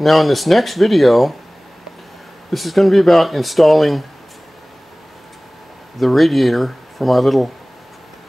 Now in this next video, this is going to be about installing the radiator for my little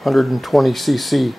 120cc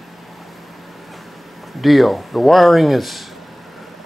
Dio. The wiring is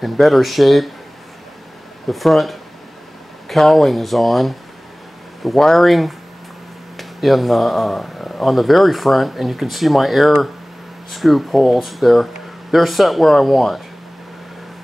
in better shape. The front cowling is on. The wiring in the, uh, on the very front, and you can see my air scoop holes there, they're set where I want.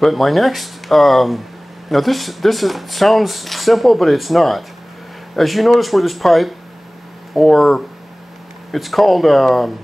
But my next, um, now this, this is, sounds simple, but it's not. As you notice where this pipe, or it's called um,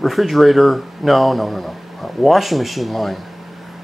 refrigerator, no, no, no, no, uh, washing machine line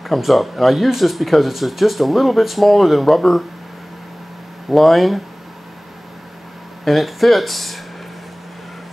comes up. And I use this because it's just a little bit smaller than rubber line and it fits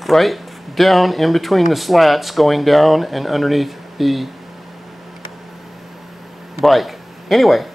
right down in between the slats going down and underneath the bike. Anyway,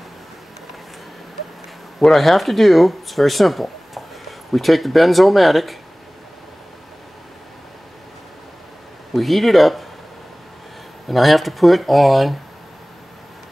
what I have to do, it's very simple. We take the Bernzomatic, we heat it up, and I have to put on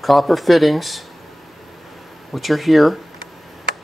copper fittings, which are here,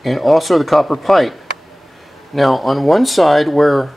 and also the copper pipe. Now on one side where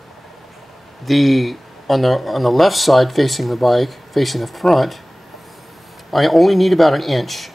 the on the on the left side facing the bike, facing the front, I only need about an inch.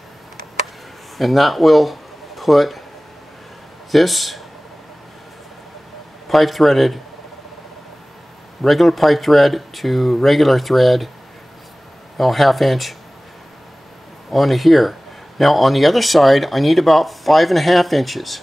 And that will put this pipe threaded regular pipe thread to regular thread, oh, half inch onto here. Now on the other side, I need about five and a half inches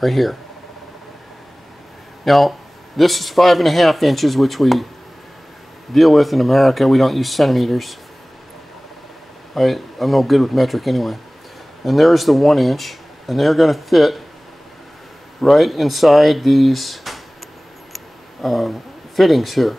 right here. Now this is five and a half inches, which we deal with in America. We don't use centimeters. I, I'm no good with metric anyway. And there's the one inch, and they're going to fit right inside these uh, fittings here.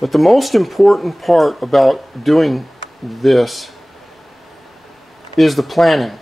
But the most important part about doing this is the planning.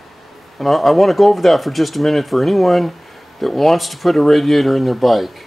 And I, I want to go over that for just a minute for anyone that wants to put a radiator in their bike.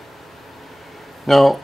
Now,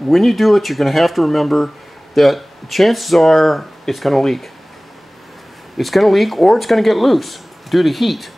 when you do it, you're going to have to remember that chances are it's going to leak. It's going to leak or it's going to get loose due to heat.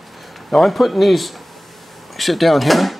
Now I'm putting these, sit down here,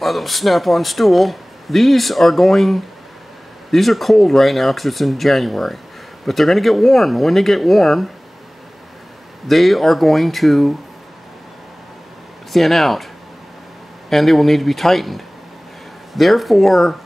my little snap-on stool. These are going, these are cold right now because it's in January. But they're going to get warm. When they get warm, they are going to thin out and they will need to be tightened. Therefore,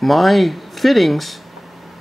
my fittings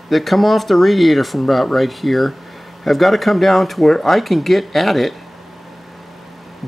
that come off the radiator from about right here have got to come down to where I can get at it,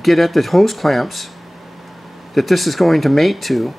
get at the hose clamps that this is going to mate to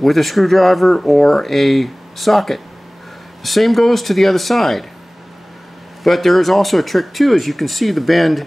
with a screwdriver or a socket. The same goes to the other side. But there is also a trick too, as you can see the bend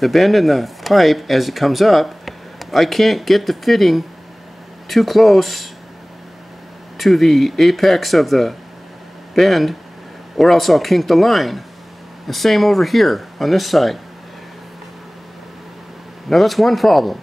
the bend in the pipe as it comes up, I can't get the fitting too close to the apex of the bend or else I'll kink the line. The same over here on this side. Now that's one problem.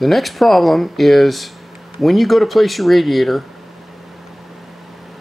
The next problem is when you go to place your radiator,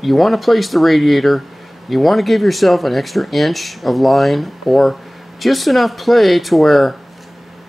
you want to place the radiator, you want to give yourself an extra inch of line or just enough play to where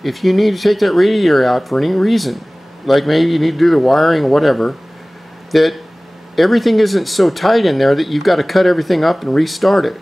if you need to take that radiator out for any reason, like maybe you need to do the wiring or whatever, that everything isn't so tight in there that you've got to cut everything up and restart it.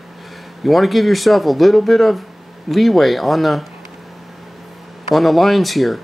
You want to give yourself a little bit of leeway on the on the lines here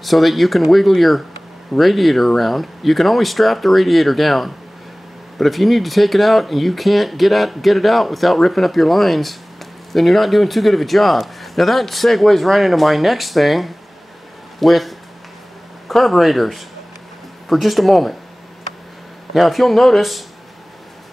so that you can wiggle your radiator around. You can always strap the radiator down. But if you need to take it out and you can't get at get it out without ripping up your lines, then you're not doing too good of a job. Now that segues right into my next thing with carburetors for just a moment. Now if you'll notice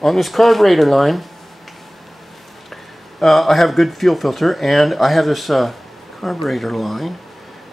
on this carburetor line uh, I have a good fuel filter and I have this uh, carburetor line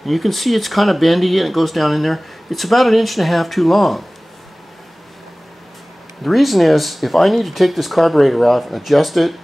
and you can see it's kind of bendy and it goes down in there. It's about an inch and a half too long. The reason is if I need to take this carburetor off and adjust it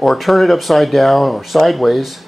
or turn it upside down or sideways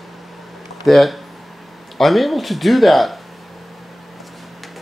that I'm able to do that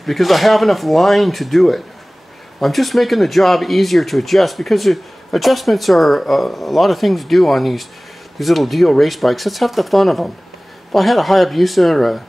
because I have enough line to do it. I'm just making the job easier to adjust because adjustments are uh, a lot of things do on these these little Dio race bikes. That's half the fun of them. If I had a Hayabusa or a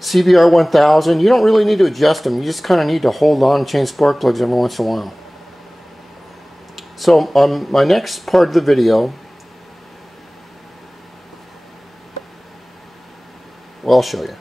CBR 1000, you don't really need to adjust them. You just kind of need to hold on and change spark plugs every once in a while. So on my next part of the video, well, I'll show you.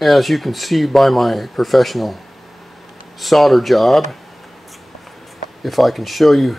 As you can see by my professional solder job, if I can show you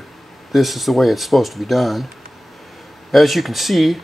this is the way it's supposed to be done. As you can see,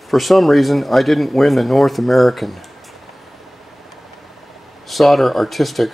for some reason I didn't win the North American Solder Artistic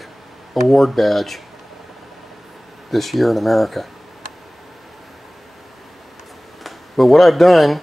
Award Badge this year in America. But what I've done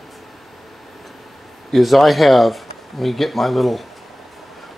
is I have, let me get my little,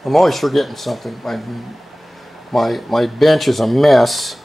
I'm always forgetting something. My, my, my bench is a mess.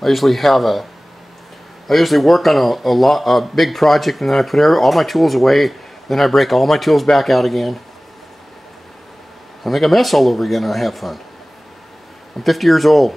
I usually have a, I usually work on a, a, lot, a big project and then I put all my tools away, then I break all my tools back out again. I make a mess all over again and I have fun. I'm 50 years old.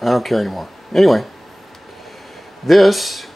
I don't care anymore. Anyway, this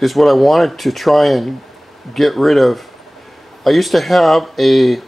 is what I wanted to try and get rid of. I used to have a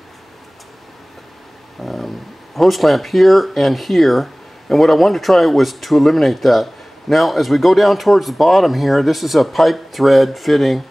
um, hose clamp here and here and what I wanted to try was to eliminate that. Now as we go down towards the bottom here this is a pipe thread fitting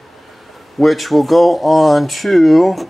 which will go on to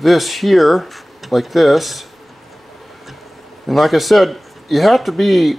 this here like this and like I said you have to be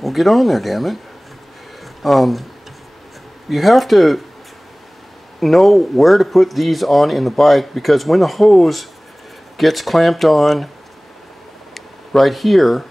well get on there damn it um, you have to know where to put these on in the bike because when the hose gets clamped on right here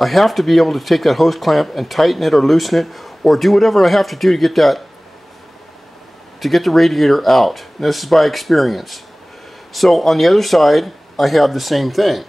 I have to be able to take that hose clamp and tighten it or loosen it or do whatever I have to do to get that to get the radiator out. And this is by experience. So on the other side I have the same thing.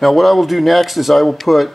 Now what I will do next is I will put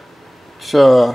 uh,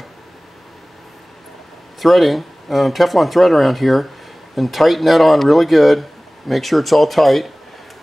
threading uh, Teflon thread around here and tighten that on really good. Make sure it's all tight.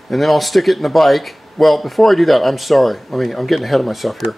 And then I'll stick it in the bike. Well, before I do that, I'm sorry. Let me, I'm getting ahead of myself here.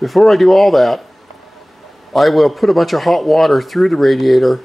Before I do all that, I will put a bunch of hot water through the radiator,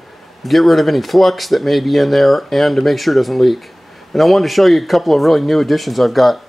get rid of any flux that may be in there, and to make sure it doesn't leak. And I wanted to show you a couple of really new additions I've got.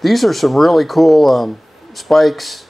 These are some really cool um, spikes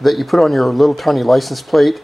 that you put on your little tiny license plate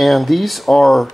and these are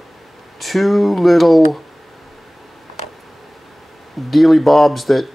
two little dealy bobs that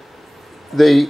they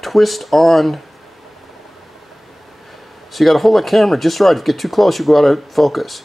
twist on. So you got to hold that camera. Just right. If you get too close you go out of focus.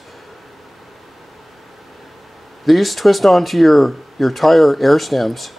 These twist onto your your tire air stems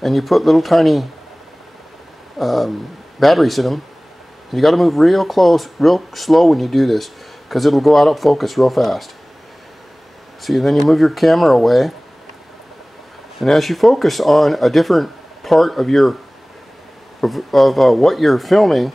and you put little tiny um, batteries in them and you got to move real close real slow when you do this because it'll go out of focus real fast. See, then you move your camera away, and as you focus on a different part of your of, of uh, what you're filming,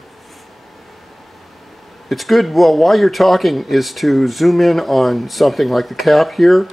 it's good. Well, while you're talking, is to zoom in on something like the cap here.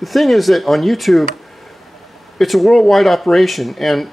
The thing is that on YouTube, it's a worldwide operation, and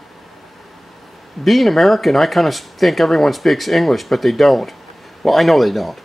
being American, I kind of think everyone speaks English, but they don't. Well, I know they don't.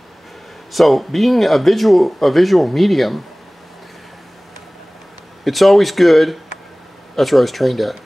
So being a visual, a visual medium, it's always good. That's where I was trained at.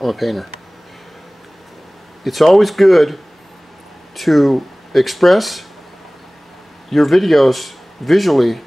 I'm a painter. It's always good to express your videos visually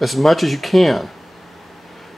as much as you can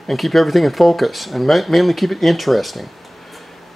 and keep everything in focus and mainly keep it interesting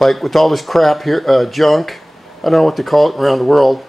like with all this crap here uh, junk I don't know what they call it around the world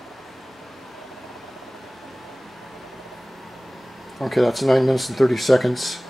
Okay, that's 9 minutes and 30 seconds.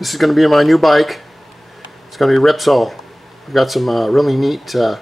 This is going to be my new bike. It's going to be Repsol. I've got some uh, really neat uh,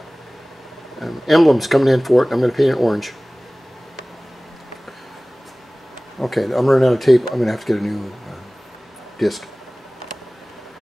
um, emblems coming in for it. I'm going to paint it orange. Okay, I'm running out of tape. I'm going to have to get a new uh, disc.